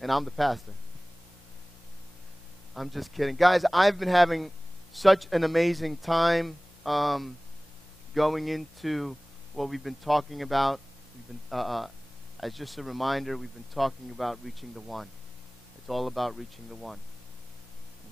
and I'm the pastor. I'm just kidding. Guys, I've been having such an amazing time um, going into what we've been talking about. We've been, uh, uh, as just a reminder, we've been talking about reaching the one. It's all about reaching the one.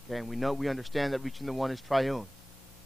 Okay, and we know, we understand that reaching the one is triune.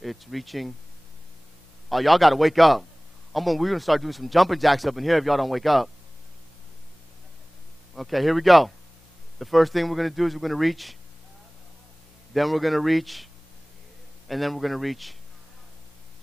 It's reaching. Oh, y'all got to wake up. I'm gonna, we're going to start doing some jumping jacks up in here if y'all don't wake up. Okay, here we go. The first thing we're going to do is we're going to reach. Then we're going to reach. And then we're going to reach.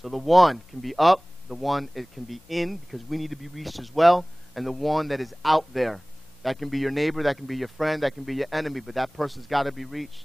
So the one can be up. The one it can be in because we need to be reached as well. And the one that is out there. That can be your neighbor. That can be your friend. That can be your enemy. But that person's got to be reached.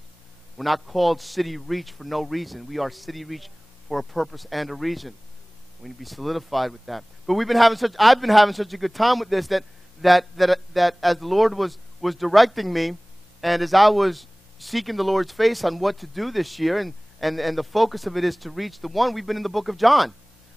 We're not called City Reach for no reason. We are City Reach for a purpose and a reason. We need to be solidified with that. But we've been having such I've been having such a good time with this that that that that as the Lord was was directing me and as I was seeking the Lord's face on what to do this year and and, and the focus of it is to reach the one. We've been in the book of John.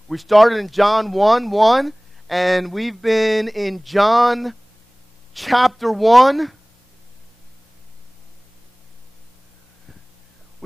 We started in John 1 1, and we've been in John chapter 1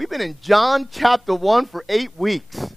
We've been in John chapter 1 for eight weeks.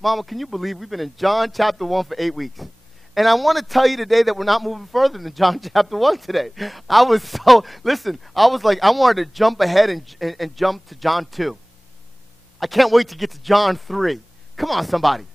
Mama, can you believe we've been in John chapter 1 for eight weeks? And I want to tell you today that we're not moving further than John chapter 1 today. I was so, listen, I was like, I wanted to jump ahead and, and, and jump to John 2. I can't wait to get to John 3. Come on, somebody.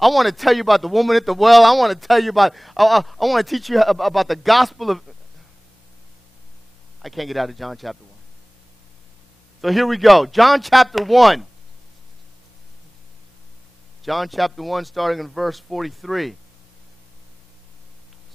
I want to tell you about the woman at the well. I want to tell you about, I, I, I want to teach you about the gospel of. I can't get out of John chapter 1. So here we go. John chapter 1. John chapter 1, starting in verse 43.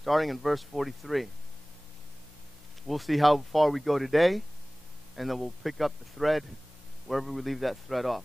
Starting in verse 43. We'll see how far we go today, and then we'll pick up the thread wherever we leave that thread off.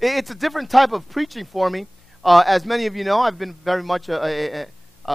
It's a different type of preaching for me. Uh, as many of you know, I've been very much a, a, a,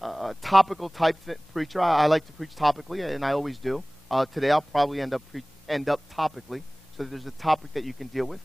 a, a topical type preacher. I, I, like to preach topically, and I always do. Uh, today I'll probably end up preaching end up topically, so there's a topic that you can deal with.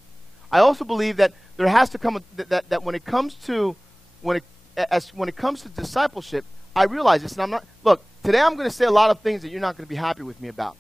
I also believe that there has to come a, that, that, that when it comes to when it as when it comes to discipleship, I realize this, and I'm not. Look, today I'm going to say a lot of things that you're not going to be happy with me about,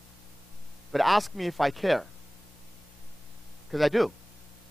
but ask me if I care, because I do.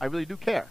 I really do care.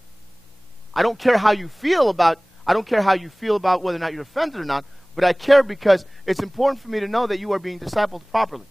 I don't care how you feel about. I don't care how you feel about whether or not you're offended or not, but I care because it's important for me to know that you are being discipled properly.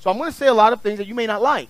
So I'm going to say a lot of things that you may not like.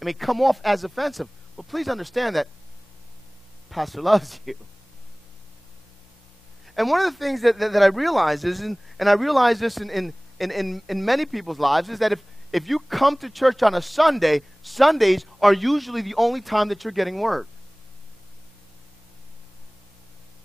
It may come off as offensive. But please understand that Pastor loves you. And one of the things that, that, that I realize is, in, and I realize this in, in, in, in many people's lives, is that if, if you come to church on a Sunday, Sundays are usually the only time that you're getting word.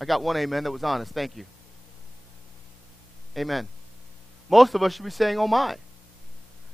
I got one amen that was honest. Thank you. Amen. Most of us should be saying, oh my.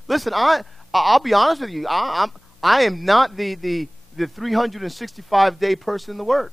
Listen, I I'll be honest with you. I, I'm I am not the the the 365 day person in the Word.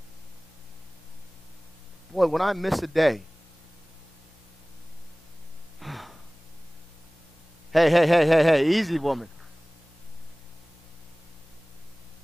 Boy, when I miss a day, hey, hey, hey, hey, hey, easy woman.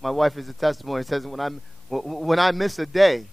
My wife is a testimony. Says when I when I miss a day,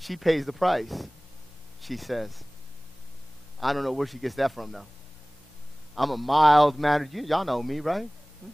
she pays the price. She says. I don't know where she gets that from though. I'm a mild mannered. You, y'all know me, right? Hmm?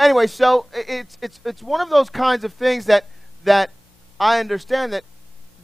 Anyway, so it's it's it's one of those kinds of things that that I understand that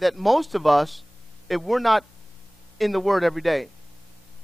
that most of us, if we're not in the Word every day,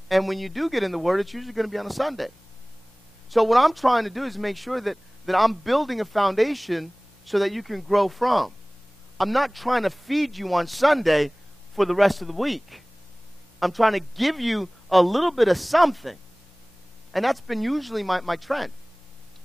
and when you do get in the Word, it's usually going to be on a Sunday. So what I'm trying to do is make sure that that I'm building a foundation so that you can grow from. I'm not trying to feed you on Sunday for the rest of the week. I'm trying to give you a little bit of something. And that's been usually my, my trend.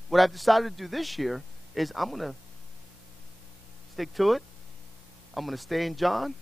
What I've decided to do this year is I'm going to stick to it. I'm going to stay in John.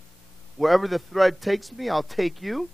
Wherever the thread takes me, I'll take you.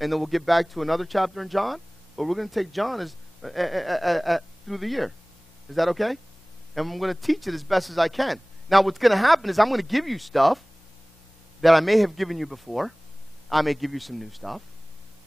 And then we'll get back to another chapter in John. But we're going to take John as, uh, uh, uh, through the year. Is that okay? And I'm going to teach it as best as I can. Now, what's going to happen is I'm going to give you stuff that I may have given you before. I may give you some new stuff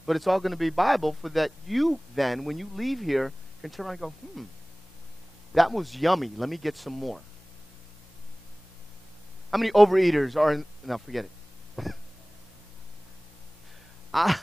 but it's all going to be Bible for that you then, when you leave here, can turn around and go, hmm, that was yummy. Let me get some more. How many overeaters are in? No, forget it. I,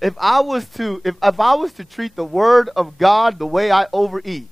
if I was to if, if I was to treat the word of God the way I overeat,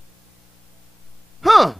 huh?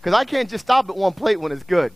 Because I can't just stop at one plate when it's good.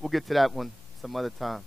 We'll get to that one some other time.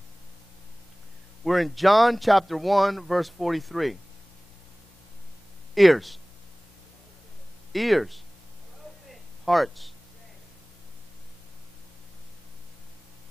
We're in John chapter 1, verse 43. Ears. Ears. Hearts.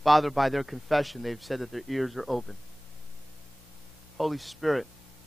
Father, by their confession, they've said that their ears are open. Holy Spirit,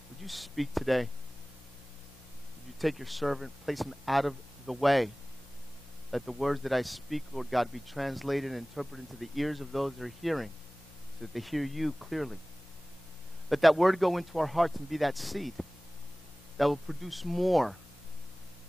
would you speak today? Would you take your servant, place him out of the way? Let the words that I speak, Lord God, be translated and interpreted into the ears of those that are hearing, so that they hear you clearly. Let that word go into our hearts and be that seed that will produce more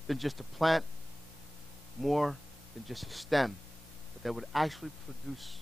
than just a plant, more than just a stem, but that would actually produce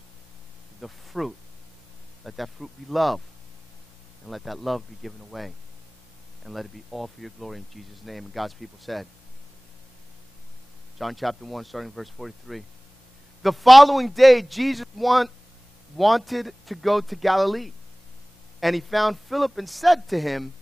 the fruit. Let that fruit be love. And let that love be given away. And let it be all for your glory in Jesus' name. And God's people said. John chapter 1, starting verse 43. The following day, Jesus want, wanted to go to Galilee. And he found Philip and said to him,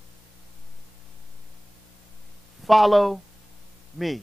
Follow me.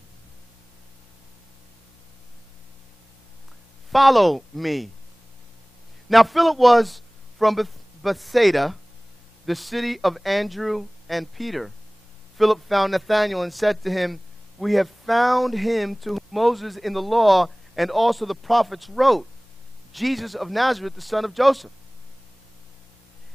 Follow me. Now, Philip was from Bethsaida, the city of Andrew and Peter. Philip found Nathanael and said to him, We have found him to whom Moses in the law and also the prophets wrote, Jesus of Nazareth, the son of Joseph.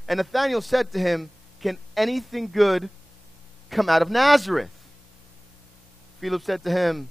And Nathanael said to him, Can anything good come out of Nazareth? Philip said to him,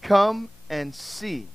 Come and see.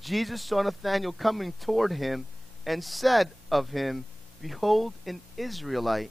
Jesus saw Nathanael coming toward him and said of him, Behold, an Israelite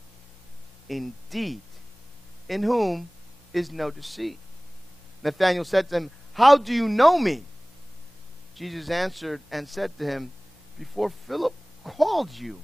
indeed, in whom is no deceit. Nathanael said to him, How do you know me? Jesus answered and said to him, Before Philip called you,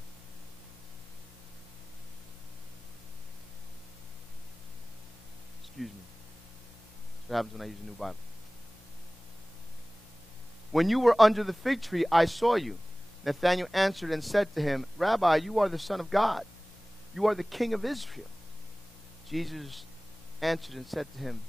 excuse me. That's what happens when I use a new Bible. When you were under the fig tree, I saw you. Nathanael answered and said to him, Rabbi, you are the Son of God. You are the King of Israel. Jesus answered and said to him,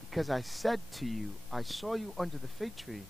Because I said to you, I saw you under the fig tree.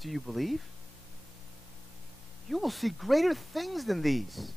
Do you believe? You will see greater things than these.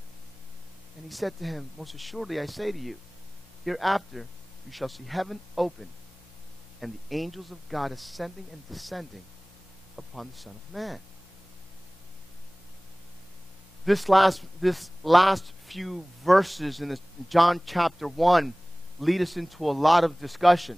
And he said to him, Most assuredly I say to you, hereafter you shall see heaven open and the angels of God ascending and descending upon the Son of Man this last this last few verses in this John chapter 1 lead us into a lot of discussion.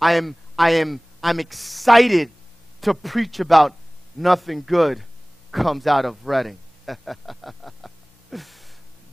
I am I am I'm excited to preach about nothing good comes out of Reading.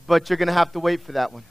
but you're going to have to wait for that one.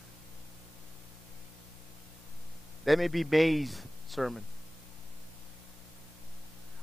That may be May's sermon.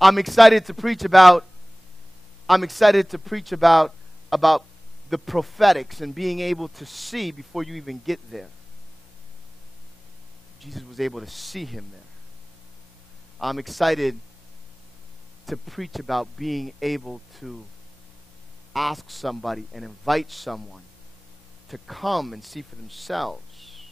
I'm excited to preach about I'm excited to preach about about the prophetics and being able to see before you even get there. Jesus was able to see him there. I'm excited to preach about being able to ask somebody and invite someone to come and see for themselves.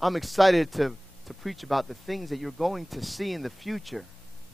I'm excited to, to preach about the things that you're going to see in the future.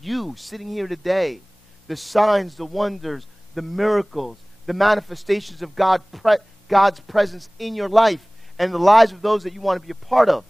You sitting here today the signs, the wonders, the miracles, the manifestations of God, pre- God's presence in your life and the lives of those that you want to be a part of.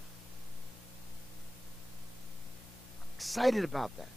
I'm excited about that.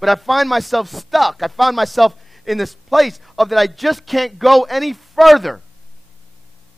But I find myself stuck. I find myself in this place of that I just can't go any further.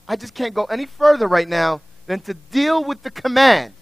I just can't go any further right now than to deal with the command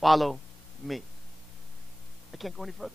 follow me. I can't go any further.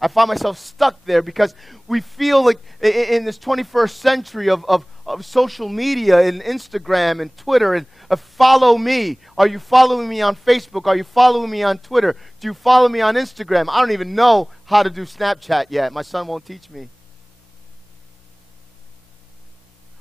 I find myself stuck there because we feel like in this 21st century of, of, of social media and Instagram and Twitter and uh, follow me. Are you following me on Facebook? Are you following me on Twitter? Do you follow me on Instagram? I don't even know how to do Snapchat yet. My son won't teach me.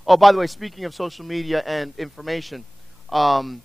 Oh, by the way, speaking of social media and information, um,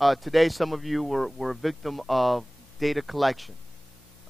uh, today some of you were, were a victim of data collection.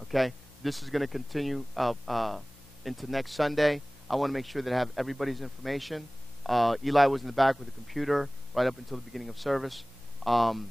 Okay? This is going to continue uh, uh, into next Sunday. I want to make sure that I have everybody's information. Uh, Eli was in the back with a computer right up until the beginning of service. Um,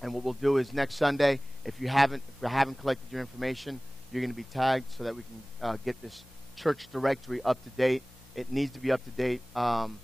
and what we'll do is next Sunday, if you haven't if you haven't collected your information, you're going to be tagged so that we can uh, get this church directory up to date. It needs to be up to date, um,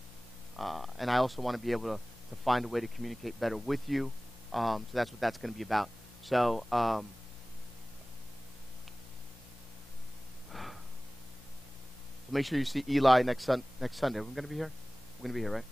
uh, and I also want to be able to, to find a way to communicate better with you. Um, so that's what that's going to be about. So. Um, so make sure you see Eli next sun- next Sunday. We're going to be here. We're going to be here, right?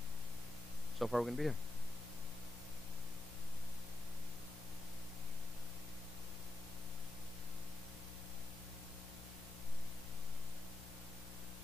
So far, we're going to be here.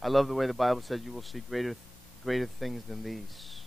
I love the way the Bible says you will see greater, greater things than these.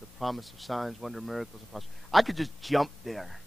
The promise of signs, wonder, miracles, and prosperity. I could just jump there.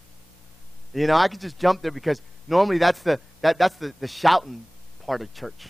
You know, I could just jump there because normally that's the, that, that's the, the shouting part of church.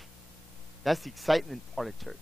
That's the excitement part of church.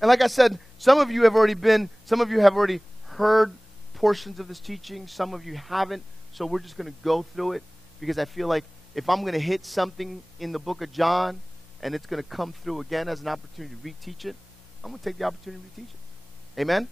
And like I said, some of you have already been, some of you have already heard portions of this teaching. Some of you haven't. So we're just going to go through it because I feel like if I'm going to hit something in the book of John, and it's going to come through again as an opportunity to reteach it, I'm going to take the opportunity to reteach it. Amen?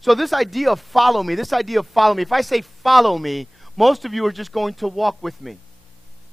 So, this idea of follow me, this idea of follow me, if I say follow me, most of you are just going to walk with me.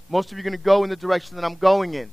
Most of you are going to go in the direction that I'm going in.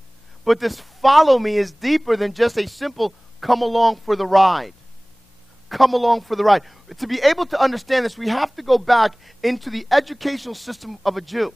But this follow me is deeper than just a simple come along for the ride. Come along for the ride. To be able to understand this, we have to go back into the educational system of a Jew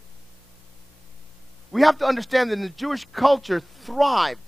we have to understand that the Jewish culture thrived.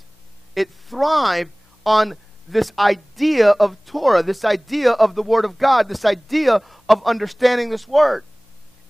It thrived on this idea of Torah, this idea of the Word of God, this idea of understanding this Word.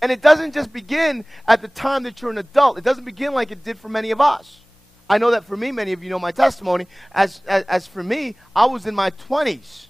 And it doesn't just begin at the time that you're an adult. It doesn't begin like it did for many of us. I know that for me, many of you know my testimony. As, as, as for me, I was in my 20s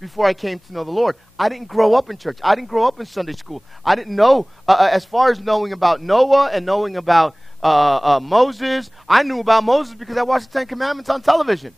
before I came to know the Lord. I didn't grow up in church. I didn't grow up in Sunday school. I didn't know, uh, uh as far as knowing about Noah and knowing about uh, uh, Moses. I knew about Moses because I watched the Ten Commandments on television.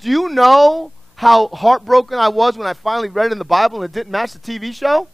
Do you know how heartbroken I was when I finally read it in the Bible and it didn't match the TV show?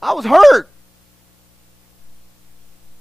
I was hurt.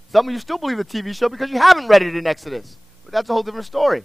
Some of you still believe the TV show because you haven't read it in Exodus. But that's a whole different story.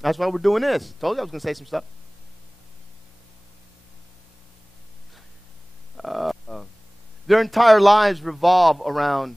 That's why we're doing this. Told you I was going to say some stuff. Uh, their entire lives revolve around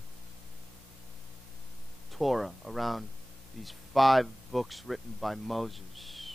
Torah, around these five books written by Moses.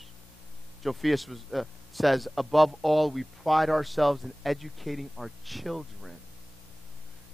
Josephus was, uh, says, above all, we pride ourselves in educating our children.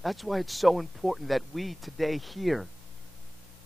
That's why it's so important that we today here,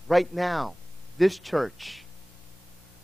right now, this church,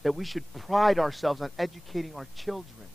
that we should pride ourselves on educating our children.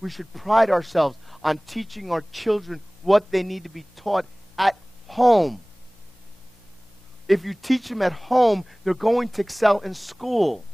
We should pride ourselves on teaching our children what they need to be taught at home if you teach them at home, they're going to excel in school.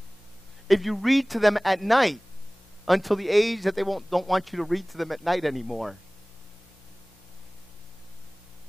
If you read to them at night, until the age that they won't, don't want you to read to them at night anymore.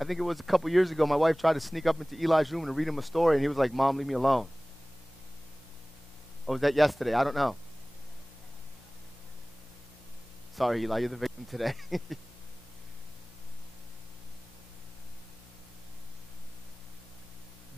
I think it was a couple years ago, my wife tried to sneak up into Eli's room and read him a story, and he was like, Mom, leave me alone. Or was that yesterday? I don't know. Sorry, Eli, you're the victim today.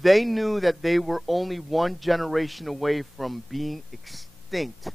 They knew that they were only one generation away from being extinct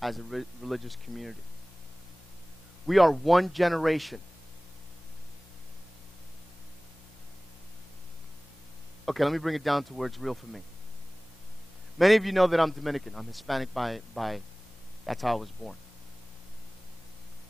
as a re- religious community. We are one generation. Okay, let me bring it down to where it's real for me. Many of you know that I'm Dominican. I'm Hispanic by, by that's how I was born.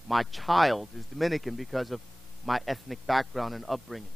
My child is Dominican because of my ethnic background and upbringing.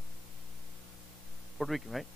Puerto Rican, right?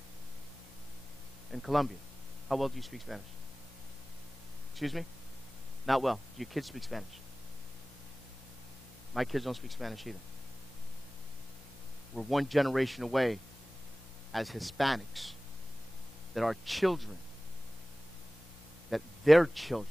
And Colombia. How well do you speak Spanish? Excuse me? Not well. Do your kids speak Spanish? My kids don't speak Spanish either. We're one generation away as Hispanics that our children, that their children,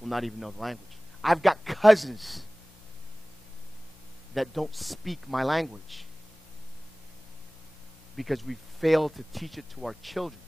will not even know the language. I've got cousins that don't speak my language because we fail to teach it to our children.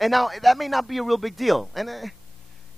And now that may not be a real big deal, and uh,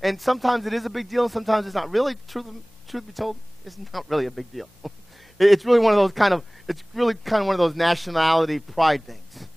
and sometimes it is a big deal, and sometimes it's not. Really, truth truth be told, it's not really a big deal. it's really one of those kind of it's really kind of one of those nationality pride things.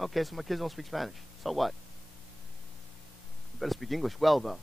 Okay, so my kids don't speak Spanish. So what? Better speak English well, though.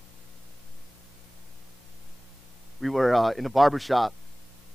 We were uh, in a barber shop,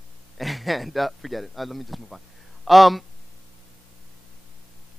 and uh, forget it. Uh, let me just move on. Um,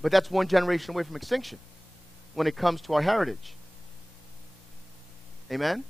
but that's one generation away from extinction when it comes to our heritage. Amen?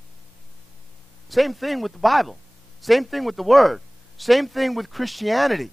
Same thing with the Bible. Same thing with the Word. Same thing with Christianity.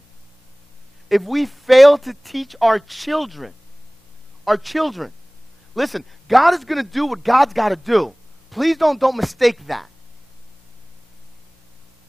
If we fail to teach our children, our children, listen, God is going to do what God's got to do. Please don't, don't mistake that.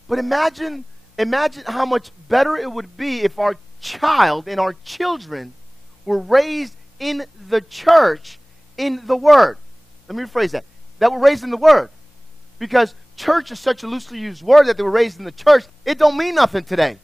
But imagine, imagine how much better it would be if our child and our children were raised in the church in the Word. Let me rephrase that. That were raised in the Word. Because church is such a loosely used word that they were raised in the church, it don't mean nothing today.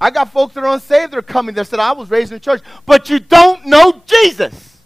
I got folks that are unsaved that are coming that said, I was raised in the church, but you don't know Jesus.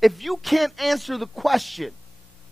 If you can't answer the question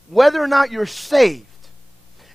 whether or not you're saved,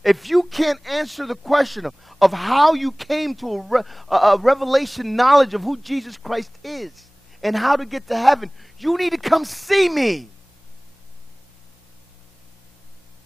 if you can't answer the question of, of how you came to a, re, a, a revelation knowledge of who Jesus Christ is and how to get to heaven, you need to come see me.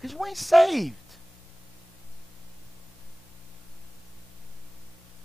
Because you ain't saved.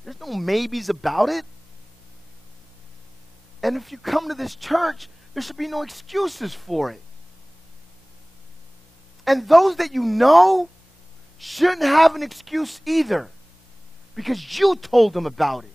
There's no maybes about it. And if you come to this church, there should be no excuses for it. And those that you know shouldn't have an excuse either because you told them about it.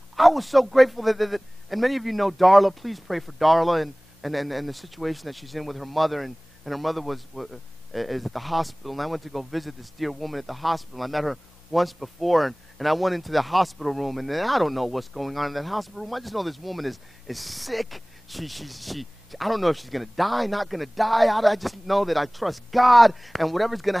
I was so grateful that, that, that and many of you know Darla. Please pray for Darla and, and, and, and the situation that she's in with her mother. And, and her mother was, was uh, is at the hospital. And I went to go visit this dear woman at the hospital. I met her once before, and, and I went into the hospital room, and then I don't know what's going on in that hospital room. I just know this woman is, is sick. She, she, she, I don't know if she's going to die, not going to die. I, just know that I trust God, and whatever's going to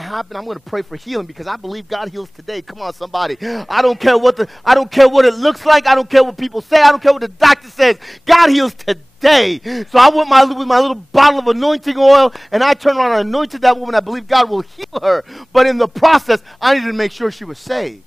happen, I'm going to pray for healing because I believe God heals today. Come on, somebody. I don't care what the, I don't care what it looks like. I don't care what people say. I don't care what the doctor says. God heals today. So I went my, with my little bottle of anointing oil, and I turned around and anointed that woman. I believe God will heal her. But in the process, I needed to make sure she was saved.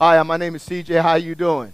Hi, my name is CJ. How are you doing?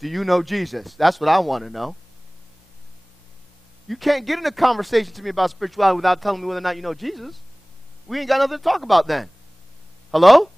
Do you know Jesus? That's what I want to know. You can't get in a conversation to me about spirituality without telling me whether or not you know Jesus. We ain't got nothing to talk about then. Hello?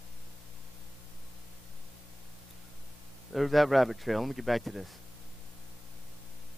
There's that rabbit trail. Let me get back to this.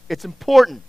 It's important.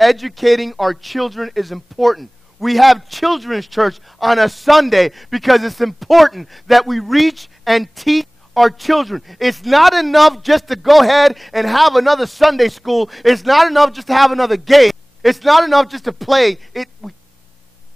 Educating our children is important. We have children's church on a Sunday because it's important that we reach and teach our children. It's not enough just to go ahead and have another Sunday school. It's not enough just to have another game. It's not enough just to play. It, we,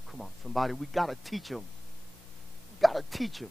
come on, somebody. We got to teach them. We got to teach them.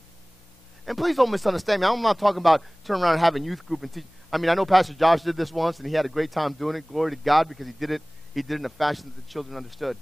And please don't misunderstand me. I'm not talking about turning around and having youth group and teach. I mean, I know Pastor Josh did this once, and he had a great time doing it. Glory to God because he did it. He did it in a fashion that the children understood.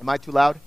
Am I too loud?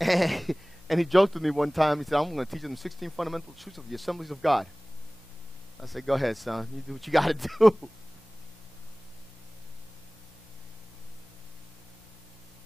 And he joked with me one time. He said, I'm going to teach them 16 fundamental truths of the assemblies of God. I said, Go ahead, son. You do what you got to do.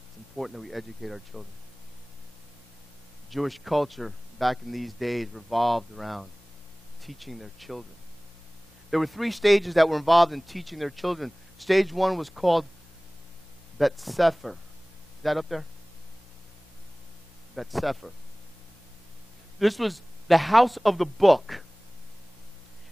It's important that we educate our children. Jewish culture back in these days revolved around teaching their children. There were three stages that were involved in teaching their children. Stage one was called Bet Sefer. Is that up there? Bet Sefer. This was the house of the book.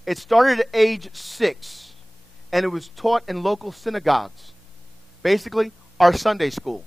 It started at age six, and it was taught in local synagogues. Basically, our Sunday school.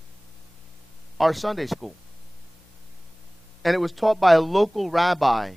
Our Sunday school. And it was taught by a local rabbi.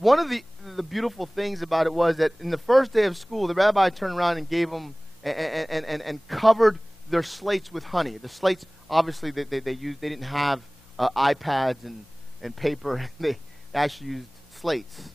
One of the, the beautiful things about it was that in the first day of school, the rabbi turned around and gave them and, and, and, and covered their slates with honey. The slates, obviously, they, they, they, used, they didn't have uh, iPads and, and paper, and they actually used slates.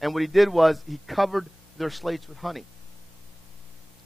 And what he did was he covered their slates with honey.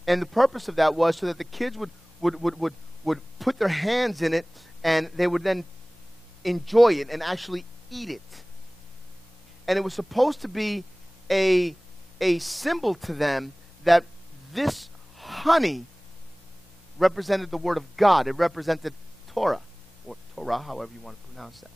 And the purpose of that was so that the kids would, would, would, would, would put their hands in it and they would then enjoy it and actually eat it. And it was supposed to be a, a symbol to them that this honey represented the Word of God, it represented Torah. Or Torah, however you want to pronounce that.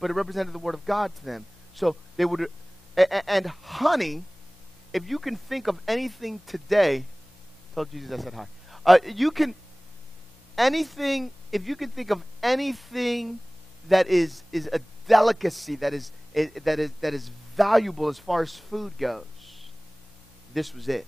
But it represented the Word of God to them. So they would, and honey, if you can think of anything today, tell Jesus I said hi. Uh, you can, anything, if you can think of anything that is, is a delicacy, that is, that, is, that is valuable as far as food goes, this was it.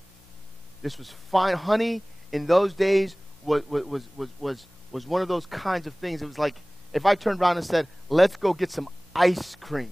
This was fine. Honey in those days was, was, was, was, was one of those kinds of things. It was like if I turned around and said, let's go get some ice cream.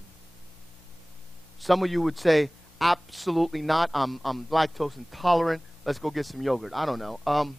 Some of you would say, absolutely not. I'm, I'm lactose intolerant. Let's go get some yogurt. I don't know. Um,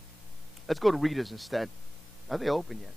let's go to Rita's instead. Are they open yet?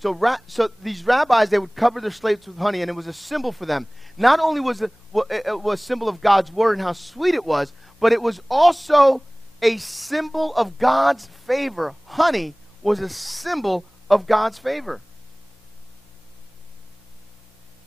So, ra- so these rabbis, they would cover their slaves with honey, and it was a symbol for them. Not only was it, it was a symbol of God's word and how sweet it was, but it was also a symbol of God's favor. Honey was a symbol of God's favor.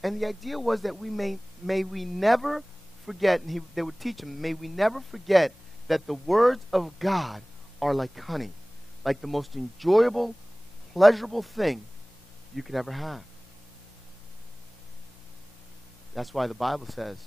And the idea was that we may, may we never forget, and he, they would teach them, may we never forget that the words of God are like honey, like the most enjoyable, pleasurable thing you could ever have. That's why the Bible says,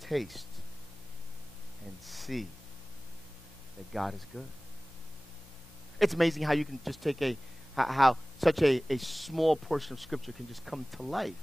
taste and see that God is good. It's amazing how you can just take a, how, such a, a small portion of Scripture can just come to life.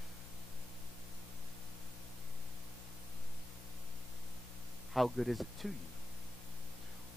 How good is it to you?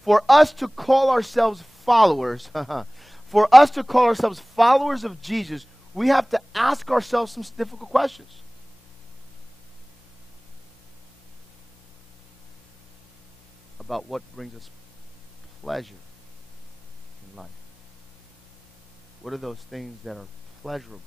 For us to call ourselves followers, for us to call ourselves followers of Jesus, we have to ask ourselves some difficult questions. About what brings us pleasure in life. What are those things that are pleasurable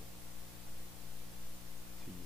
to you?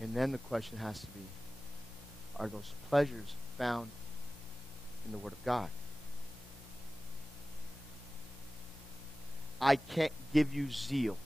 And then the question has to be are those pleasures found in the Word of God? I can't give you zeal.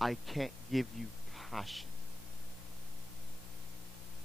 I can't give you passion.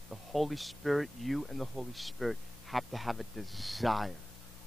The Holy Spirit, you and the Holy Spirit have to have a desire,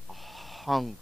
a hunger,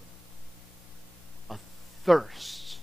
a thirst.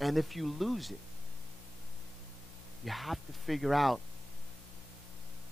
And if you lose it, you have to figure out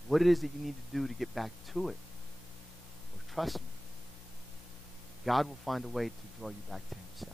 what it is that you need to do to get back to it. Or trust me, God will find a way to draw you back to himself.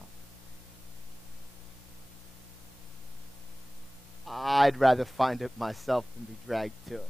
I'd rather find it myself than be dragged to it.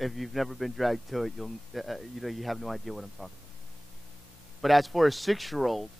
If you've never been dragged to it, you'll uh, uh, you know you have no idea what I'm talking about. But as for a six-year-old,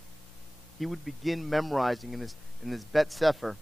he would begin memorizing in this in this Bet Sefer.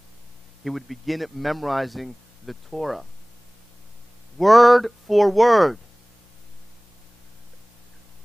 He would begin memorizing the Torah, word for word.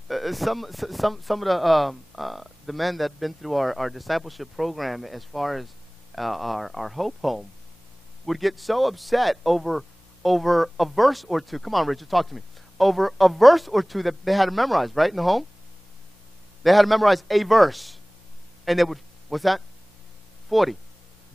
Uh, some some some of the um, uh, the men that have been through our, our discipleship program as far as uh, our our hope home would get so upset over over a verse or two. Come on, Richard, talk to me. Over a verse or two that they had to memorize, right in the home. They had to memorize a verse, and they would what's that? Forty.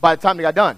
By the time they got done.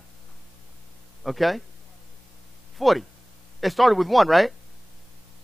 Okay. Forty. It started with one, right?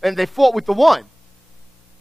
And they fought with the one.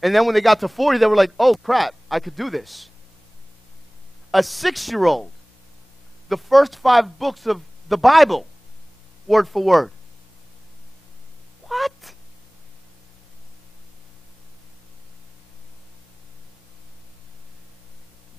And then when they got to 40, they were like, oh crap, I could do this. A six year old, the first five books of the Bible, word for word. What?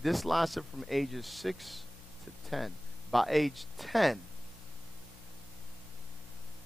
This lasted from ages 6 to 10. By age 10,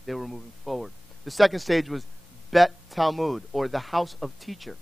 they were moving forward. The second stage was Bet Talmud, or the house of teacher.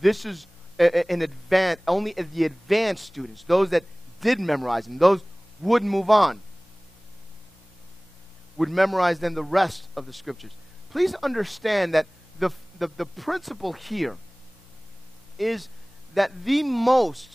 This is an advanced, only the advanced students, those that did memorize them, those would move on, would memorize then the rest of the scriptures. Please understand that the, the, the principle here is that the most,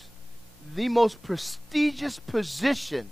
the most prestigious position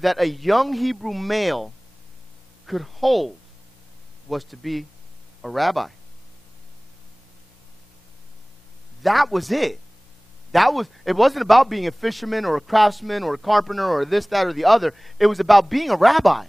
that a young Hebrew male could hold was to be a rabbi. That was it. That was it wasn't about being a fisherman or a craftsman or a carpenter or this, that, or the other. It was about being a rabbi.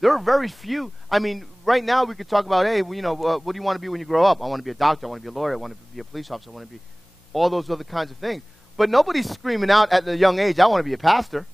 There are very few. I mean, right now we could talk about, hey, well, you know, uh, what do you want to be when you grow up? I want to be a doctor. I want to be a lawyer. I want to be a police officer. I want to be all those other kinds of things. But nobody's screaming out at the young age, I want to be a pastor.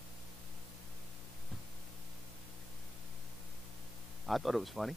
I thought it was funny.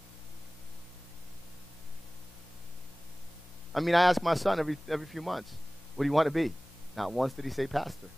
I mean, I ask my son every, every few months, what do you want to be? Not once did he say pastor.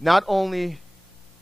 Not only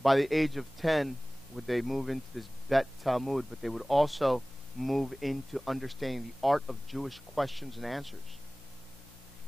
by the age of 10 would they move into this Bet Talmud, but they would also move into understanding the art of Jewish questions and answers.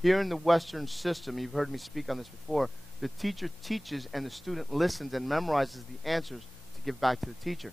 Here in the Western system, you've heard me speak on this before, the teacher teaches and the student listens and memorizes the answers to give back to the teacher.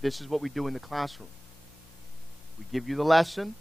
This is what we do in the classroom. We give you the lesson,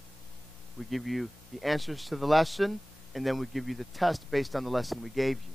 we give you the answers to the lesson, and then we give you the test based on the lesson we gave you.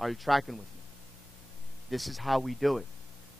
Are you tracking with me? This is how we do it.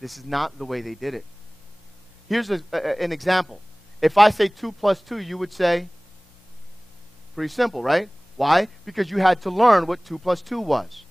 This is not the way they did it. Here's a, a, an example. If I say 2 plus 2, you would say, pretty simple, right? Why? Because you had to learn what 2 plus 2 was.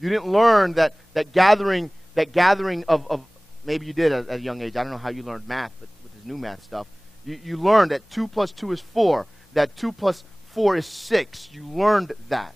You didn't learn that, that gathering, that gathering of, of maybe you did at, at, a young age. I don't know how you learned math, but with this new math stuff, you, you learned that 2 plus 2 is 4, that 2 plus 4 is 6. You learned that.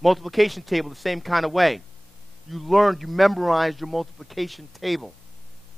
Multiplication table, the same kind of way. You learned, you memorized your multiplication table.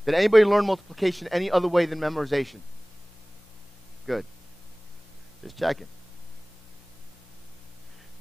Did anybody learn multiplication any other way than memorization? Good. Just checking.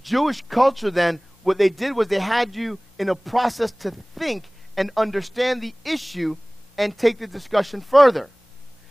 Jewish culture, then, what they did was they had you in a process to think and understand the issue and take the discussion further.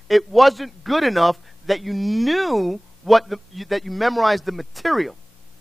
It wasn't good enough that you knew what the, you, that you memorized the material.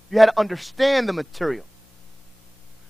You had to understand the material.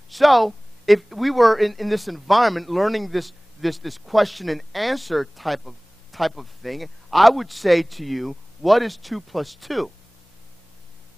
So, if we were in, in this environment learning this, this, this question and answer type of, type of thing, I would say to you, what is 2 plus 2?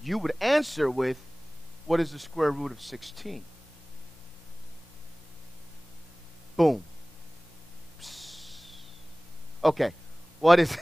You would answer with, what is the square root of 16? Boom. Psst. Okay. What is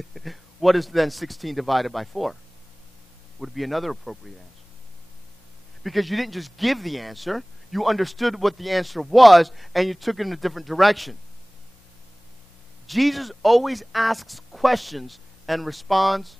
what is then 16 divided by 4? Would be another appropriate answer because you didn't just give the answer, you understood what the answer was, and you took it in a different direction. Jesus always asks questions and responds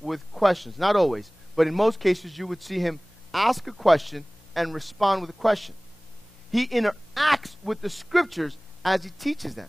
with questions. Not always, but in most cases, you would see him ask a question and respond with a question. He interacts with the scriptures as he teaches them.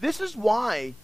This is why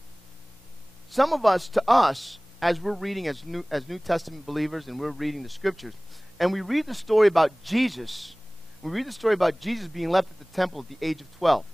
some of us, to us, as we're reading as New, as New Testament believers and we're reading the scriptures, and we read the story about Jesus, we read the story about Jesus being left at the temple at the age of 12.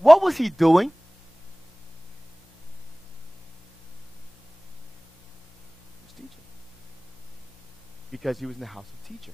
What was he doing? He was teaching. Because he was in the house of teacher.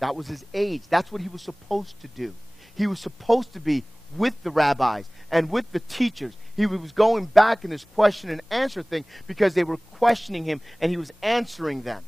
That was his age. That's what he was supposed to do. He was supposed to be with the rabbis and with the teachers. He was going back in this question and answer thing because they were questioning him and he was answering them.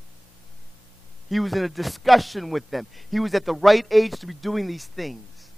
He was in a discussion with them. He was at the right age to be doing these things.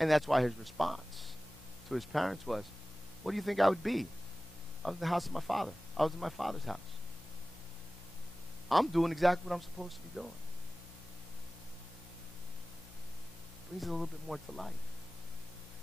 And that's why his response to his parents was, What do you think I would be? I was in the house of my father. I was in my father's house. I'm doing exactly what I'm supposed to be doing. brings it a little bit more to life.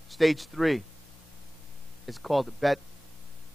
Stage three is called the Bet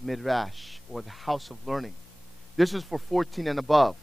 Midrash, or the house of learning. This is for 14 and above.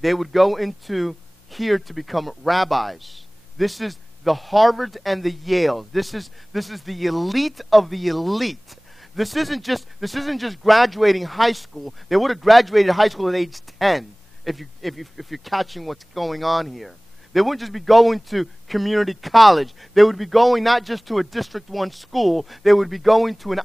They would go into here to become rabbis. This is the Harvard and the Yale. This is, this is the elite of the elite. This isn't just this isn't just graduating high school. They would have graduated high school at age 10 if you if you if you're catching what's going on here. They wouldn't just be going to community college. They would be going not just to a District 1 school, they would be going to an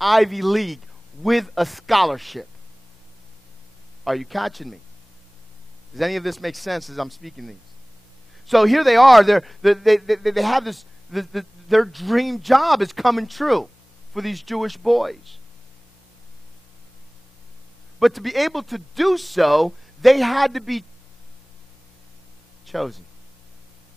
Ivy League with a scholarship. Are you catching me? Does any of this make sense as I'm speaking these? So here they are. They're, they, they, they, they have this, the, the, their dream job is coming true for these Jewish boys. But to be able to do so, they had to be chosen.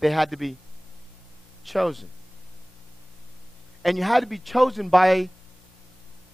They had to be chosen. And you had to be chosen by a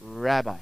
Rabbi.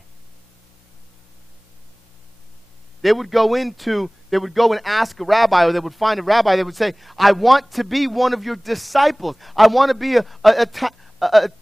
They would go into, they would go and ask a rabbi, or they would find a rabbi. They would say, I want to be one of your disciples. I want to be a, a, a, a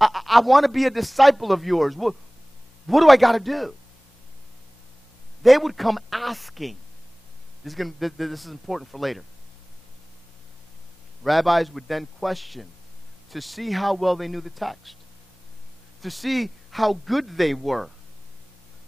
I, I want to be a disciple of yours. What, what do I got to do? They would come asking. This is, gonna, this is important for later. Rabbis would then question to see how well they knew the text, to see how good they were,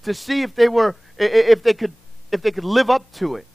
to see if they were if they could if they could live up to it.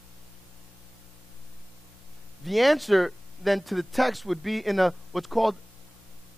The answer then to the text would be in a what's called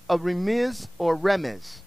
a remiz or remez.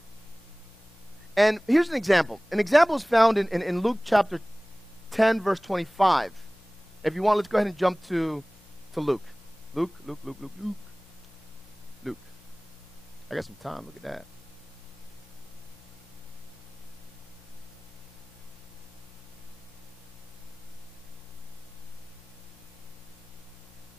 And here's an example. An example is found in, in, in Luke chapter 10, verse 25. If you want, let's go ahead and jump to, to Luke. Luke, Luke, Luke, Luke, Luke. Luke. I got some time. Look at that.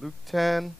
Luke 10.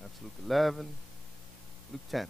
That's Luke 11. Luke 10.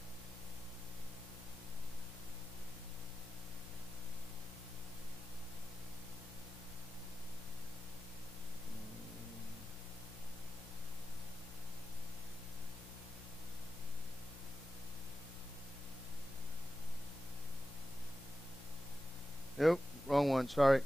Nope, wrong one, sorry.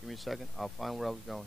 Give me a second. I'll find where I was going.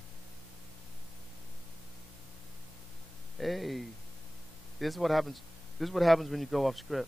Hey, this is what happens. This is what happens when you go off script.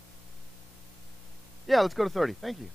Yeah, let's go to 30. Thank you.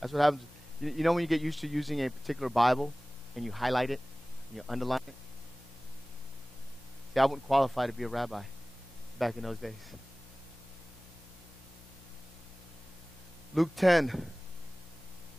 That's what happens. You, you know when you get used to using a particular Bible and you highlight it and you underline it? See, I wouldn't qualify to be a rabbi back in those days. Luke 10,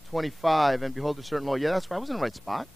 25, and behold a certain law. Yeah, that's right. I was in the right spot.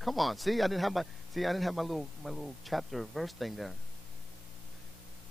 Come on, see, I didn't have my see, I didn't have my little my little chapter verse thing there.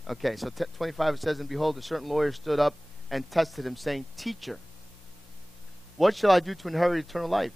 Okay, so t- 25 it says, and behold, a certain lawyer stood up and tested him, saying, Teacher, what shall I do to inherit eternal life?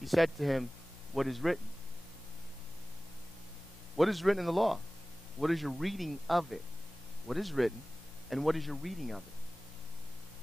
He said to him, What is written? What is written in the law? What is your reading of it? What is written, and what is your reading of it?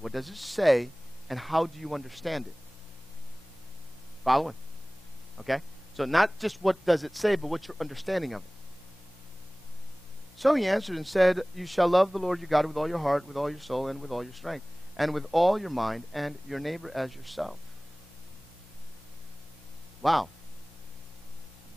What does it say, and how do you understand it? Following? Okay? So not just what does it say, but what's your understanding of it. So he answered and said, You shall love the Lord your God with all your heart, with all your soul, and with all your strength, and with all your mind, and your neighbor as yourself. Wow.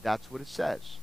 That's what it says.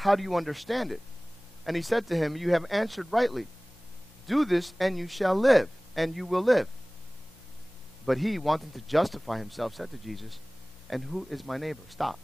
How do you understand it? And he said to him, You have answered rightly. Do this, and you shall live, and you will live. But he, wanting to justify himself, said to Jesus, And who is my neighbor? Stop.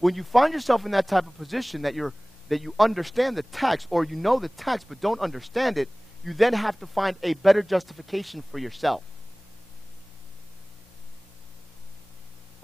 When you find yourself in that type of position that you're that you understand the text or you know the text but don't understand it, you then have to find a better justification for yourself.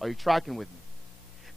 Are you tracking with me?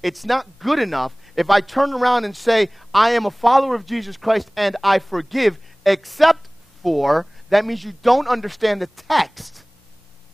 It's not good enough if I turn around and say, I am a follower of Jesus Christ and I forgive, except for, that means you don't understand the text.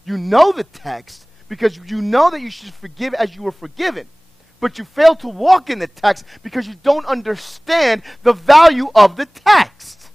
You know the text because you know that you should forgive as you were forgiven. But you fail to walk in the text because you don't understand the value of the text.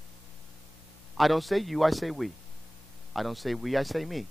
I don't say you, I say we. I don't say we, I say me.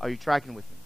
Are you tracking with me?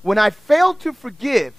When I fail to forgive,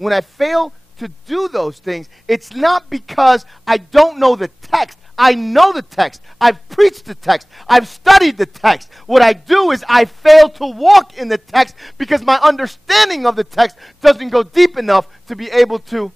when I fail to do those things, it's not because I don't know the text. I know the text. I've preached the text. I've studied the text. What I do is I fail to walk in the text because my understanding of the text doesn't go deep enough to be able to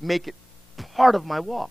make it part of my walk.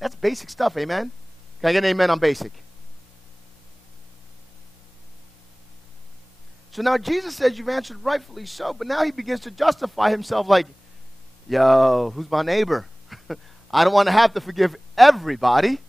That's basic stuff, amen? Can I get an amen on basic? So now Jesus says you've answered rightfully so, but now he begins to justify himself like, yo, who's my neighbor? I don't want to have to forgive everybody.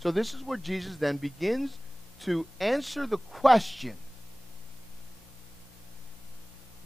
So this is where Jesus then begins to answer the question.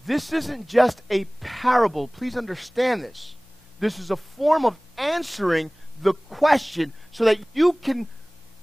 This isn't just a parable. Please understand this. This is a form of answering the question so that you can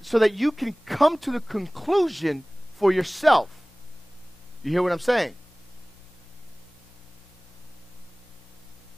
so that you can come to the conclusion for yourself. You hear what I'm saying?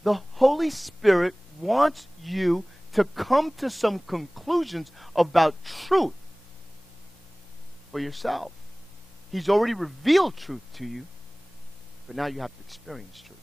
The Holy Spirit wants you to come to some conclusions about truth for yourself. He's already revealed truth to you, but now you have to experience truth.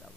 That was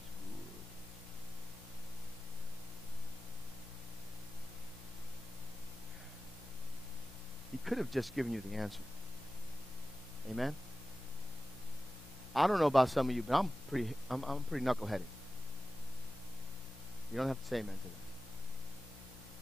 good. Could have just given you the answer. Amen. I don't know about some of you, but I'm pretty I'm, I'm pretty knuckleheaded. You don't have to say amen to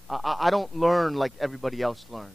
that. I, I don't learn like everybody else learns.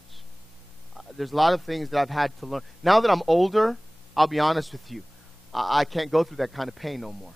There's a lot of things that I've had to learn. Now that I'm older, I'll be honest with you, I, I can't go through that kind of pain no more.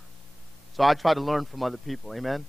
So I try to learn from other people. Amen.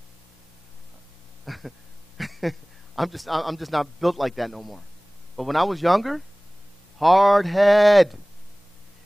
I'm just I'm just not built like that no more. But when I was younger, hard head.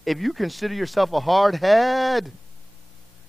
If you consider yourself a hard head,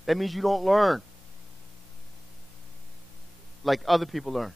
that means you don't learn like other people learn.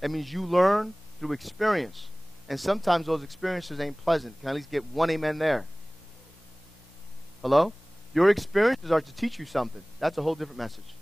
That means you learn through experience. And sometimes those experiences ain't pleasant. Can I at least get one amen there? Hello? Your experiences are to teach you something. That's a whole different message.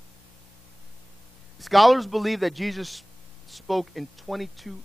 Scholars believe that Jesus spoke in 22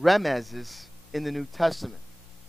remezes in the New Testament.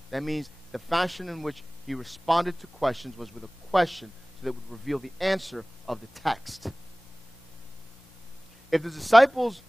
That means the fashion in which he responded to questions was with a question so that would reveal the answer of the text if the disciples,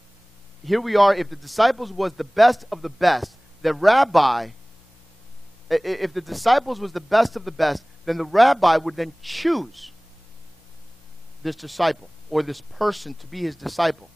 here we are, if the disciples was the best of the best, the rabbi, if the disciples was the best of the best, then the rabbi would then choose this disciple or this person to be his disciple.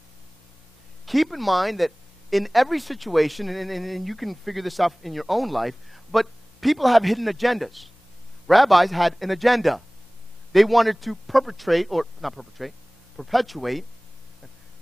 Keep in mind that in every situation, and, and, and you can figure this out in your own life, but people have hidden agendas. Rabbis had an agenda. They wanted to perpetrate, or not perpetrate, perpetuate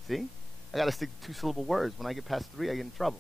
See? I got to stick to two syllable words. When I get past three, I get in trouble.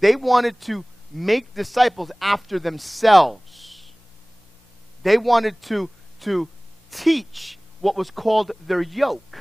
They wanted to make disciples after themselves. They wanted to, to teach what was called their yoke.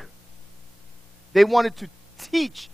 They wanted to teach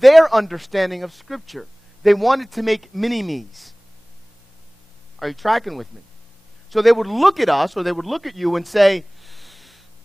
their understanding of Scripture. They wanted to make mini me's. Are you tracking with me? So they would look at us or they would look at you and say,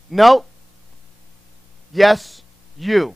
No, yes, you.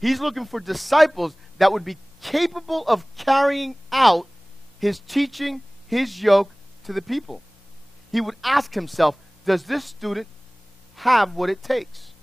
He's looking for disciples that would be capable of carrying out his teaching, his yoke to the people. He would ask himself, does this student have what it takes?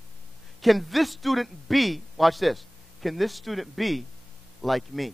Can this student be, watch this, can this student be like me?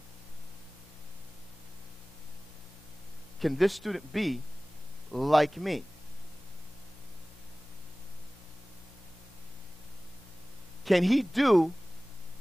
Can this student be like me? Can he do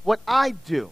what I do?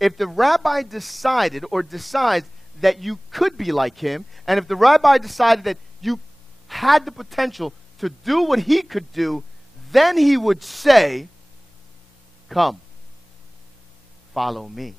If the rabbi decided or decides that you could be like him, and if the rabbi decided that you had the potential to do what he could do, then he would say, Come, follow me.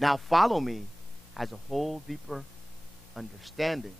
Now, follow me has a whole deeper understanding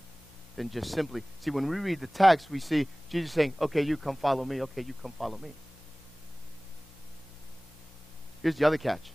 than just simply. See, when we read the text, we see Jesus saying, Okay, you come follow me. Okay, you come follow me. Here's the other catch.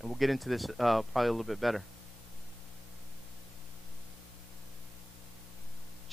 And we'll get into this uh, probably a little bit better.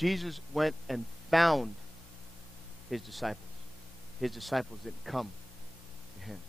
Jesus went and found his disciples. His disciples didn't come to him.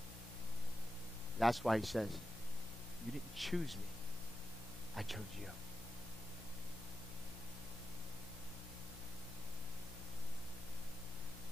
That's why he says, You didn't choose me, I chose you.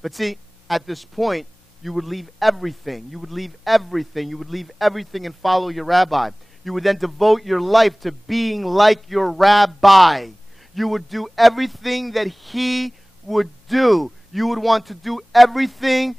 But see, at this point, you would leave everything. You would leave everything. You would leave everything and follow your rabbi. You would then devote your life to being like your rabbi. You would do everything that he would do. You would want to do everything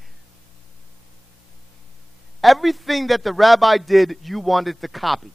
everything that the rabbi did, you wanted to copy.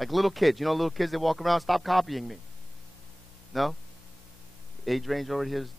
Like little kids. You know little kids that walk around, stop copying me. No? Age range over here is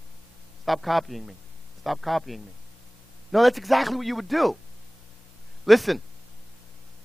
stop copying me. Stop copying me. No, that's exactly what you would do. Listen,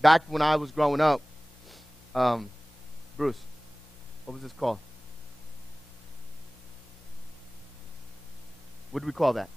back when I was growing up, um, Bruce, what was this called? What do we call that?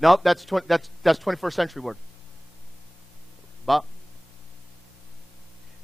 No, that's, 20, that's, that's 21st century word. But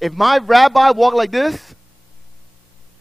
if my rabbi walked like this,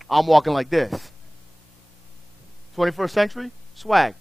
I'm walking like this. 21st century, swag.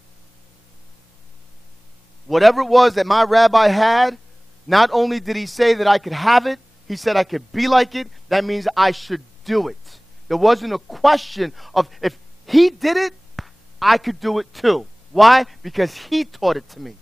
Whatever it was that my rabbi had, not only did he say that I could have it, he said I could be like it. That means I should do it. There wasn't a question of if he did it, I could do it too. Why? Because he taught it to me.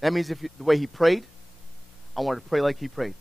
That means if you, the way he prayed, I wanted to pray like he prayed.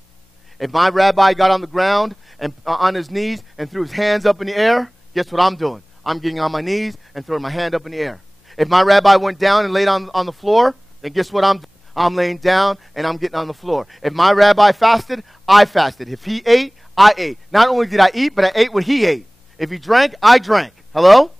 If my rabbi got on the ground and uh, on his knees and threw his hands up in the air, guess what I'm doing? I'm getting on my knees and throwing my hand up in the air. If my rabbi went down and laid on, on the floor, then guess what I'm doing? I'm laying down and I'm getting on the floor. If my rabbi fasted, I fasted. If he ate, I ate. Not only did I eat, but I ate what he ate. If he drank, I drank. Hello?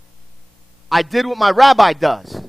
I did what my rabbi does.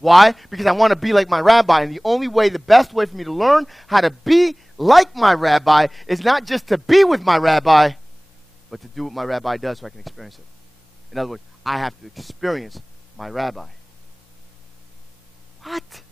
Why? Because I want to be like my rabbi. And the only way, the best way for me to learn how to be like my rabbi is not just to be with my rabbi, but to do what my rabbi does so I can experience it. In other words, I have to experience my rabbi. What?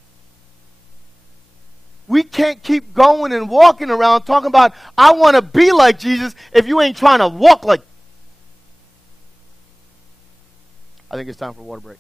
We can't keep going and walking around talking about, I want to be like Jesus if you ain't trying to walk like. I think it's time for a water break.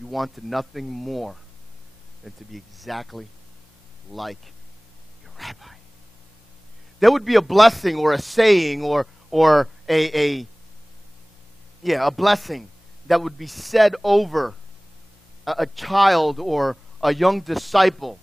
You wanted nothing more than to be exactly like your rabbi. There would be a blessing or a saying or, or a, a, yeah, a blessing that would be said over a, a child or a young disciple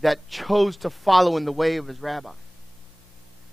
that chose to follow in the way of his rabbi.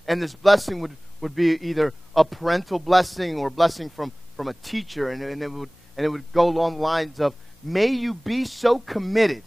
And this blessing would, would be either a parental blessing or blessing from, from a teacher, and, and, it would, and it would go along the lines of May you be so committed.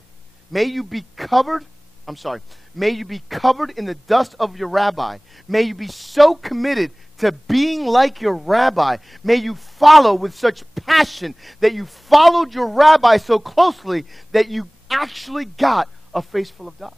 May you be covered. I'm sorry. May you be covered in the dust of your rabbi. May you be so committed to being like your rabbi. May you follow with such passion that you followed your rabbi so closely that you actually got a face full of dust.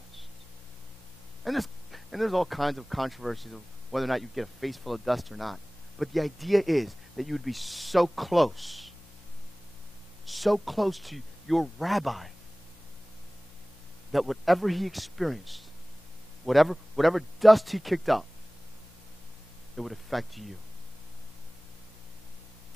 And there's, and there's all kinds of controversies of whether or not you get a face full of dust or not. But the idea is that you would be so close so close to your rabbi that whatever he experienced, whatever, whatever dust he kicked up, it would affect you.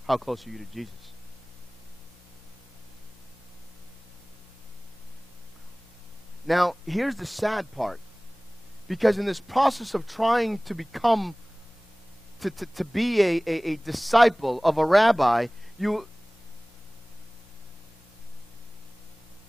How close are you to Jesus? Now, here's the sad part. Because in this process of trying to become, to, to, to be a, a, a disciple of a rabbi, you,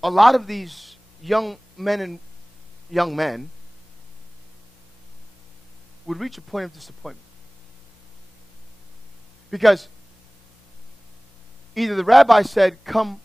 a lot of these young men and young men would reach a point of disappointment. Because either the rabbi said, Come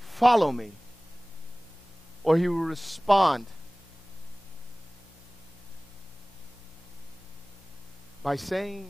follow me, or he will respond by saying,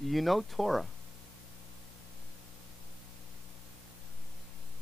You know Torah.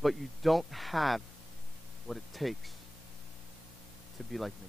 but you don't have what it takes to be like me.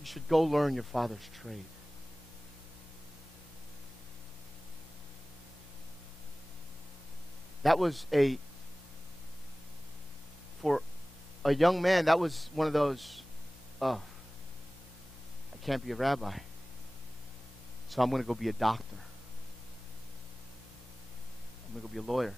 You should go learn your father's trade. That was a, for a young man, that was one of those, oh, I can't be a rabbi, so I'm going to go be a doctor. I'm going to go be a lawyer.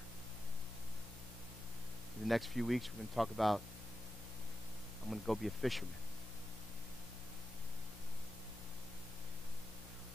In the next few weeks, we're going to talk about I'm going to go be a fisherman.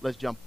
Let's jump.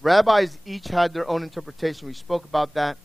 Rabbis each had their own interpretation. We spoke about that.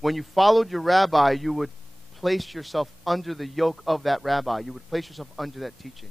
When you followed your rabbi, you would place yourself under the yoke of that rabbi. You would place yourself under that teaching.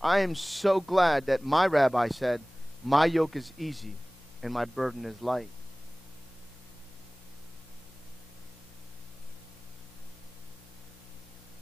I am so glad that my rabbi said, My yoke is easy and my burden is light.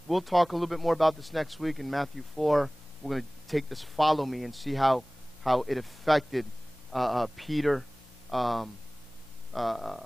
We'll talk a little bit more about this next week in Matthew 4. We're going to take this follow me and see how, how it affected uh, uh, Peter um, uh,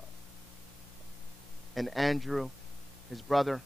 and Andrew, his brother,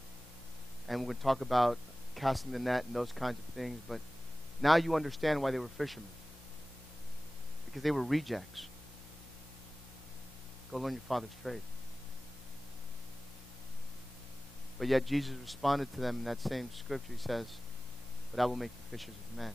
and we're going to talk about casting the net and those kinds of things. But now you understand why they were fishermen. Because they were rejects. Go learn your father's trade. But yet Jesus responded to them in that same scripture. He says, But I will make you fishers of men.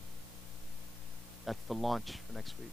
That's the launch for next week.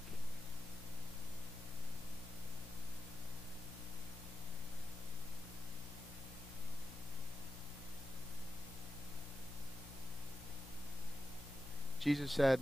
Jesus said,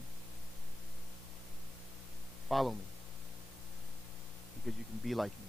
Follow me. Because you can be like me.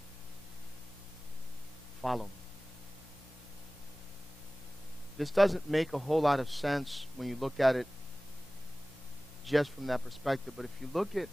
Follow me. This doesn't make a whole lot of sense when you look at it just from that perspective. But if you look at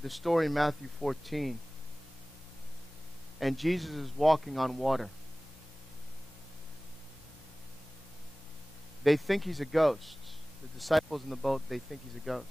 the story in Matthew 14, and Jesus is walking on water, they think he's a ghost. The disciples in the boat, they think he's a ghost.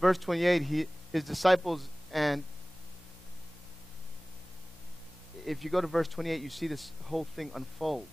Verse 28, he, his disciples, and if you go to verse 28, you see this whole thing unfold.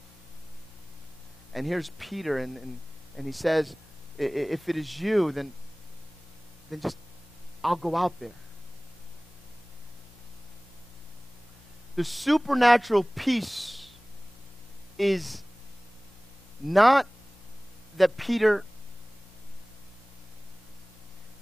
And here's Peter, and, and, and he says, If it is you, then, then just, I'll go out there. The supernatural peace is not that Peter,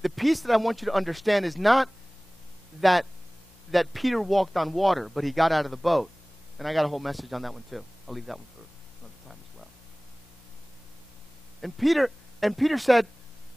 the piece that I want you to understand is not that that Peter walked on water, but he got out of the boat. And I got a whole message on that one too. I'll leave that one for another time as well. And Peter and Peter said,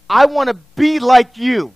I want to be like you.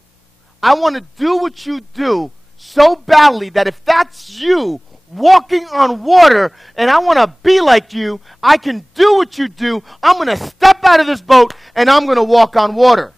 I want to do what you do so badly that if that's you, walking on water and I want to be like you, I can do what you do. I'm going to step out of this boat and I'm going to walk on water.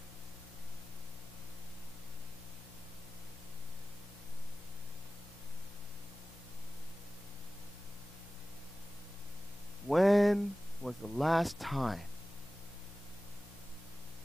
When was the last time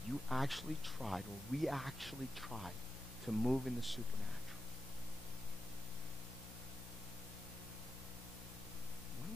you actually tried, or we actually tried, to move in the supernatural?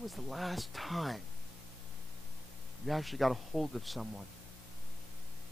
Was the last time you actually got a hold of someone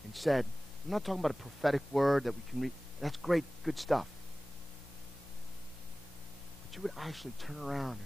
and said, I'm not talking about a prophetic word that we can read. That's great, good stuff. But you would actually turn around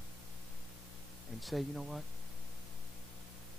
and say, you know what?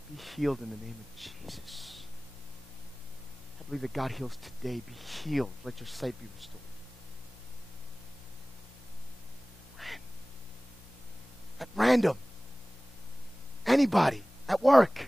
Be healed in the name of Jesus. I believe that God heals today. Be healed. Let your sight be restored. At random. Anybody at work.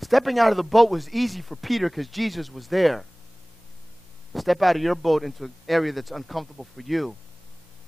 Stepping out of the boat was easy for Peter because Jesus was there. Step out of your boat into an area that's uncomfortable for you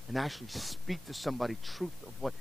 and actually speak to somebody truth of what.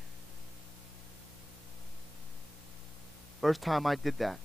First time I did that,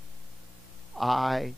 I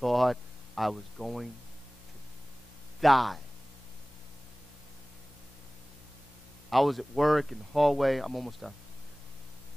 thought I was going to die. I was at work in the hallway. I'm almost done.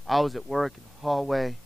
I was at work in the hallway,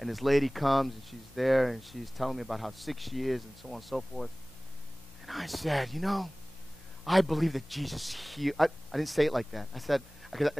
and this lady comes and she's there and she's telling me about how sick she is and so on and so forth. And I said, you know, I believe that Jesus healed. I, I didn't say it like that. I said, I,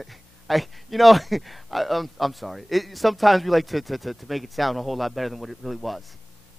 I you know, I, am I'm, I'm sorry. It, sometimes we like to, to, to, to make it sound a whole lot better than what it really was.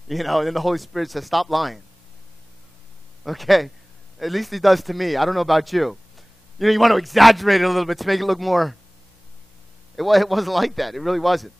You know, and then the Holy Spirit says, stop lying. Okay? At least he does to me. I don't know about you. You know, you want to exaggerate it a little bit to make it look more. It, it wasn't like that. It really wasn't.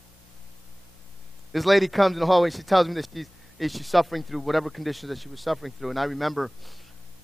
This lady comes in the hallway and she tells me that she's, she's suffering through whatever conditions that she was suffering through. And I remember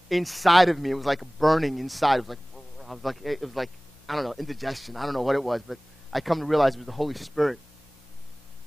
inside of me, it was like a burning inside. It was like, I was like, it was like, I don't know, indigestion. I don't know what it was, but I come to realize it was the Holy Spirit.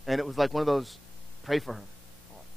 And it was like one of those, pray for her.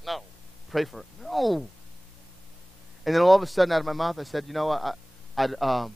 No. Pray for her. No. And then all of a sudden, out of my mouth, I said, you know, I, I, um,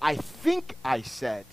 I think I said,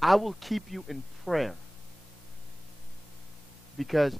I will keep you in prayer. Because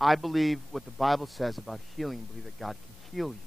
I believe what the Bible says about healing, believe that God can heal you.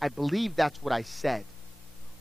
I believe that's what I said.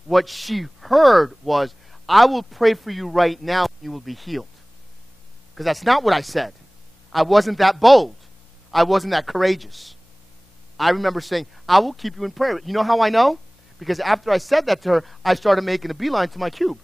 What she heard was, I will pray for you right now, and you will be healed. Because that's not what I said. I wasn't that bold. I wasn't that courageous. I remember saying, I will keep you in prayer. You know how I know? Because after I said that to her, I started making a beeline to my cube.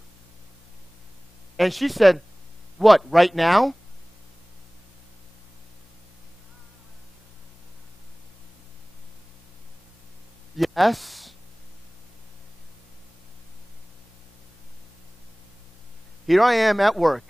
And she said, What, right now? Yes. Here I am at work.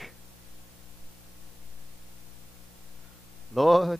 Lord,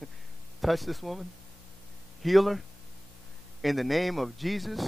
touch this woman, heal her in the name of Jesus.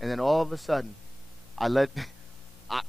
And then all of a sudden, I let, I,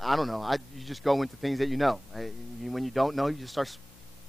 I don't know, I, you just go into things that you know. I, you, when you don't know, you just start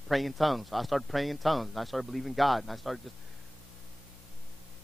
praying in tongues. So I started praying in tongues, and I started believing God, and I started just,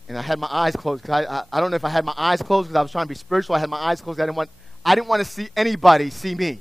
and I had my eyes closed because I, I, I don't know if I had my eyes closed because I was trying to be spiritual. I had my eyes closed. I didn't want, I didn't want to see anybody see me.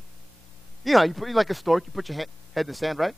You know, you put like a stork, you put your head, head in the sand, right?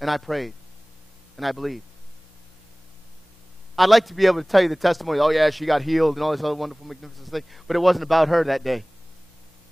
And I prayed, and I believed. I'd like to be able to tell you the testimony. Oh yeah, she got healed and all this other wonderful, magnificent thing. But it wasn't about her that day.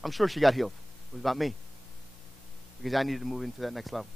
I'm sure she got healed. It was about me because I needed to move into that next level.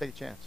Take a chance.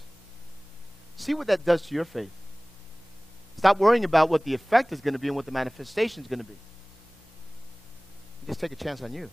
See what that does to your faith. Stop worrying about what the effect is going to be and what the manifestation is going to be. Just take a chance on you.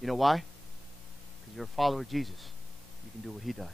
You know why? Because you're a follower of Jesus. You can do what he does.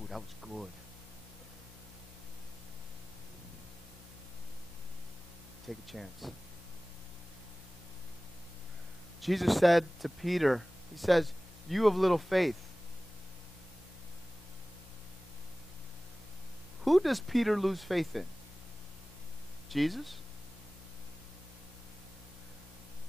Ooh, that was good. Take a chance. Jesus said to Peter, He says, You have little faith. Who does Peter lose faith in? Jesus?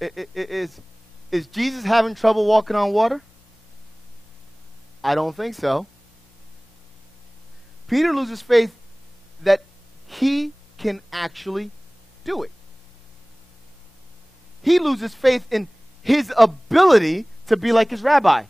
Is, is Jesus having trouble walking on water? I don't think so. Peter loses faith that he can actually do it. He loses faith in his ability to be like his rabbi.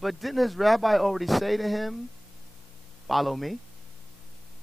But didn't his rabbi already say to him, Follow me,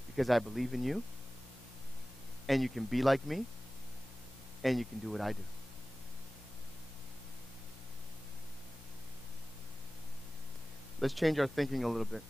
because I believe in you, and you can be like me, and you can do what I do? Let's change our thinking a little bit.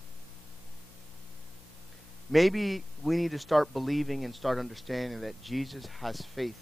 Maybe we need to start believing and start understanding that Jesus has faith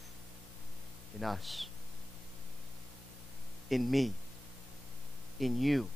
in us, in me, in you,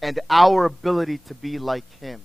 and our ability to be like Him.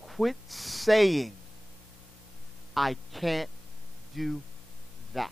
Quit saying, I can't do that.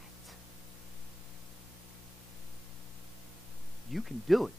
You can do it.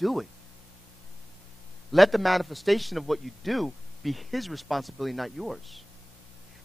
Just do it. Let the manifestation of what you do be his responsibility, not yours.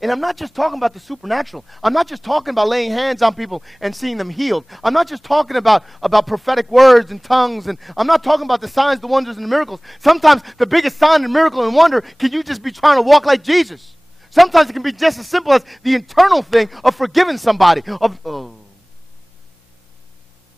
And I'm not just talking about the supernatural. I'm not just talking about laying hands on people and seeing them healed. I'm not just talking about, about prophetic words and tongues. And I'm not talking about the signs, the wonders, and the miracles. Sometimes the biggest sign and miracle and wonder can you just be trying to walk like Jesus. Sometimes it can be just as simple as the internal thing of forgiving somebody. Of, oh.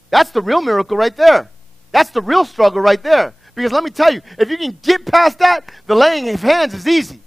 That's the real miracle right there. That's the real struggle right there. Because let me tell you, if you can get past that, the laying of hands is easy.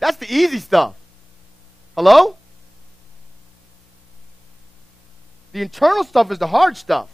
That's the easy stuff. Hello? The internal stuff is the hard stuff.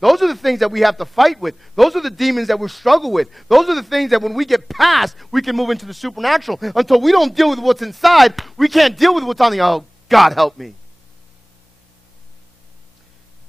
Those are the things that we have to fight with. Those are the demons that we struggle with. Those are the things that when we get past, we can move into the supernatural. Until we don't deal with what's inside, we can't deal with what's on the oh, God help me.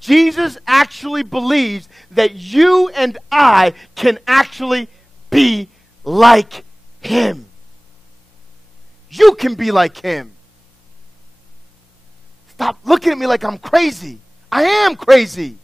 Jesus actually believes that you and I can actually be like him. You can be like him. Stop looking at me like I'm crazy. I am crazy.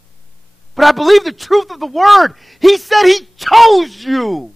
But I believe the truth of the word. He said he chose you.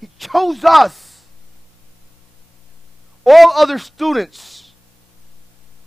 He chose us. All other students,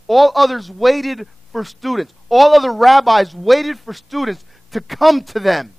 all others waited for students. All other rabbis waited for students to come to them.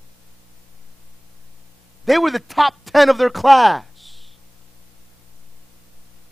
They were the top 10 of their class.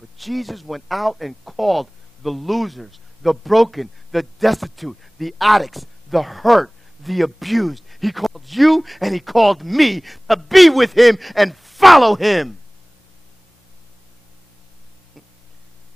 But Jesus went out and called the losers, the broken, the destitute, the addicts, the hurt, the abused. He called you and he called me to be with him and follow him.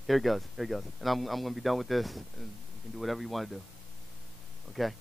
Here it goes. Here it goes. And I'm, I'm going to be done with this, you can do whatever you want to do. Okay?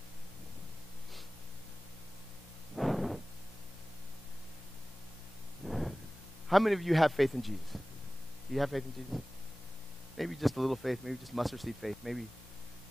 How many of you have faith in Jesus? Do you have faith in Jesus? Maybe just a little faith, maybe just mustard seed faith, maybe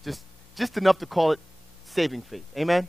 just just enough to call it saving faith. Amen.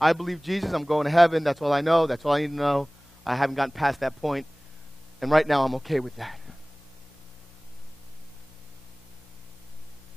I believe Jesus, I'm going to heaven, that's all I know, that's all I need to know. I haven't gotten past that point, and right now I'm okay with that.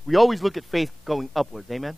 We always look at faith going upwards. Amen.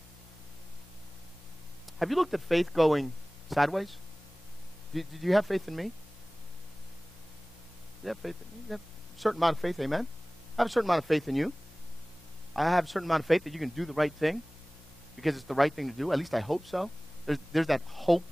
Have you looked at faith going sideways? Did you have faith in me? You have faith in me? You have a certain amount of faith, amen? I have a certain amount of faith in you. I have a certain amount of faith that you can do the right thing because it's the right thing to do. At least I hope so. There's, there's that hope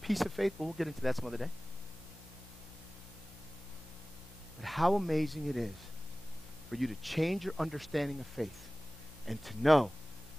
piece of faith, but we'll get into that some other day. But how amazing it is for you to change your understanding of faith and to know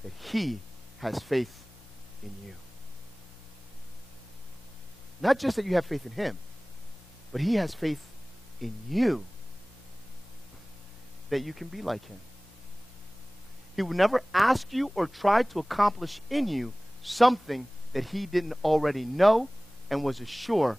that He has faith in you. Not just that you have faith in Him, but He has faith in you that you can be like him. He would never ask you or try to accomplish in you something that he didn't already know and was assured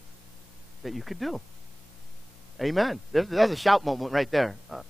that you could do. Amen. That's a shout moment right there. Uh,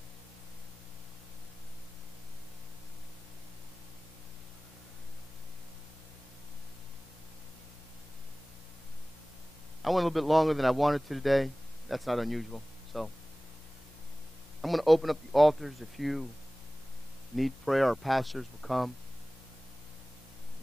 A little bit longer than I wanted to today. That's not unusual. So I'm going to open up the altars. If you need prayer, our pastors will come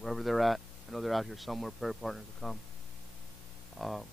wherever they're at. I know they're out here somewhere. Prayer partners will come. Um,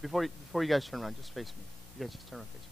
before, before you guys turn around, just face me. You guys just turn around, face me.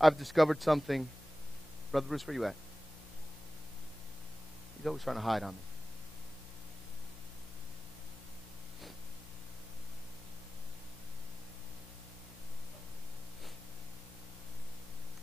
I've discovered something. Brother Bruce, where you at? He's always trying to hide on me.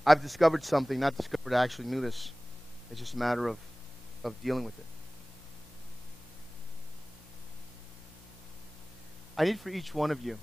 I've discovered something, not discovered, I actually knew this. It's just a matter of, of dealing with it. I need for each one of you,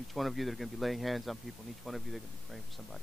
each one of you that are going to be laying hands on people, and each one of you that are going to be praying for somebody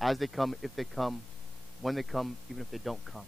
as they come, if they come, when they come, even if they don't come.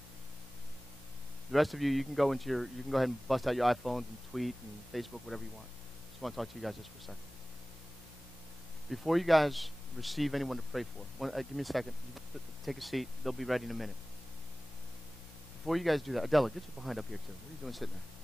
The rest of you, you can go into your, you can go ahead and bust out your iPhones and tweet and Facebook, whatever you want. Just want to talk to you guys just for a second. Before you guys receive anyone to pray for, one, uh, give me a second. Take a seat. They'll be ready in a minute. Before you guys do that, Adela, get your behind up here too. What are you doing sitting there?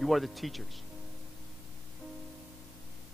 You are the teachers.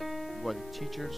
You are the teachers.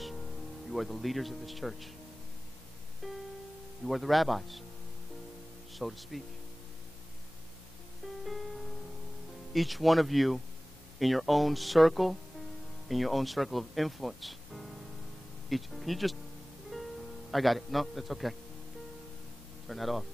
You are the leaders of this church. You are the rabbis, so to speak. Each one of you in your own circle, in your own circle of influence. Each, can you just, I got it. No, that's okay. Turn that off.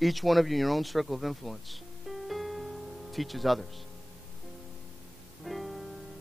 Each one of you in your own circle of influence teaches others.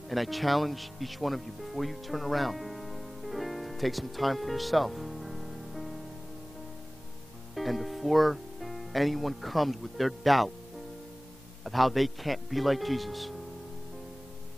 And I challenge each one of you before you turn around to take some time for yourself. And before anyone comes with their doubt of how they can't be like Jesus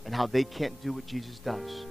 and how they can't do what Jesus does,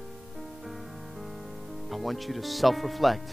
I want you to self reflect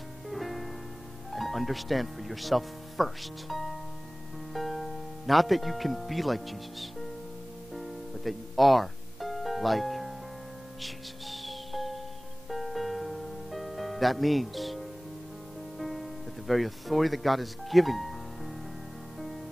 and understand for yourself first. Not that you can be like Jesus, but that you are like Jesus. That means that the very authority that God has given you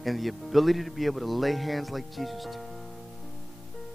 and the ability to be able to lay hands like Jesus did,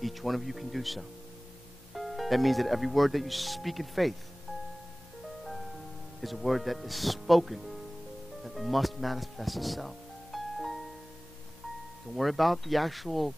each one of you can do so. That means that every word that you speak in faith is a word that is spoken that must manifest itself. Don't worry about the actual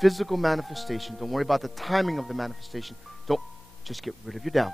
physical manifestation. Don't worry about the timing of the manifestation. Don't just get rid of your doubt.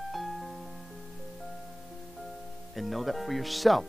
And know that for yourself,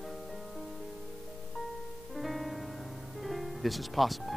this is possible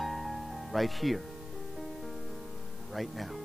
right here, right now.